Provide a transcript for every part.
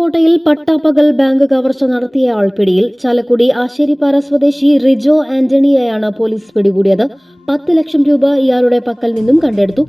ചാലക്കുടി പോട്ടയിൽ പട്ടാപ്പകൽ ബാങ്ക് കവർച്ച നടത്തിയ പിടിയിൽ ചാലക്കുടി ആശേരിപ്പാറ സ്വദേശി റിജോ ആന്റണിയെയാണ് പോലീസ് പിടികൂടിയത്. പത്ത് ലക്ഷം രൂപ ഇയാളുടെ പക്കൽ നിന്നും കണ്ടെടുത്തു.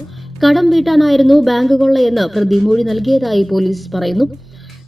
കടം വീട്ടാനായിരുന്നു ബാങ്ക് കൊള്ളയെന്ന് പ്രതി മൊഴി നൽകിയതായി പോലീസ് പറയുന്നു.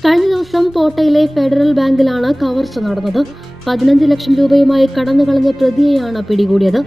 കഴിഞ്ഞ ദിവസം കോട്ടയിലെ ഫെഡറൽ ബാങ്കിലാണ് കവർച്ച നടന്നത്. പതിനഞ്ച് ലക്ഷം രൂപയുമായി കടന്നുകളഞ്ഞ പ്രതിയെയാണ് പിടികൂടിയത്.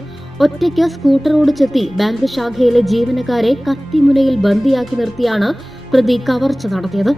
ഒറ്റയ്ക്ക് സ്കൂട്ടർ ഓടിച്ചെത്തി ബാങ്ക് ശാഖയിലെ ജീവനക്കാരെ കത്തിമുനയിൽ ബന്ദിയാക്കി നിർത്തിയാണ് പ്രതി കവർച്ച നടത്തിയത്.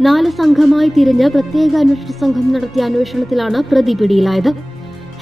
നാല് സംഘമായി തിരിഞ്ഞ് പ്രത്യേക അന്വേഷണ സംഘം നടത്തിയ അന്വേഷണത്തിലാണ് പ്രതി പിടിയിലായത്.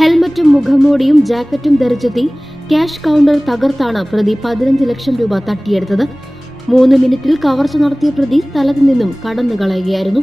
ഹെൽമറ്റും മുഖംമൂടിയും ജാക്കറ്റും ധരിച്ചെത്തി ക്യാഷ് കൗണ്ടർ തകർത്താണ് പ്രതി പതിനഞ്ച് ലക്ഷം രൂപ തട്ടിയെടുത്തത്. മൂന്ന് മിനിറ്റിൽ കവർച്ച നടത്തിയ പ്രതി സ്ഥലത്തു നിന്നും കടന്നു കളയുകയായിരുന്നു.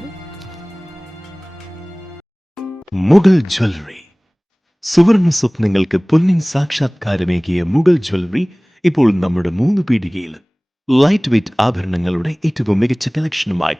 മുഗൾ ജ്വല്ലറി. സുവർണ സ്വപ്നങ്ങൾക്ക് പൊന്നിൻ സാക്ഷാത്കാരമേകിയ മുഗൾ ജ്വല്ലറി ഇപ്പോൾ നമ്മുടെ മൂന്ന് പീടികയിൽ. ലൈറ്റ് വെയ്റ്റ് ആഭരണങ്ങളുടെ ഏറ്റവും മികച്ച കളക്ഷനുമായി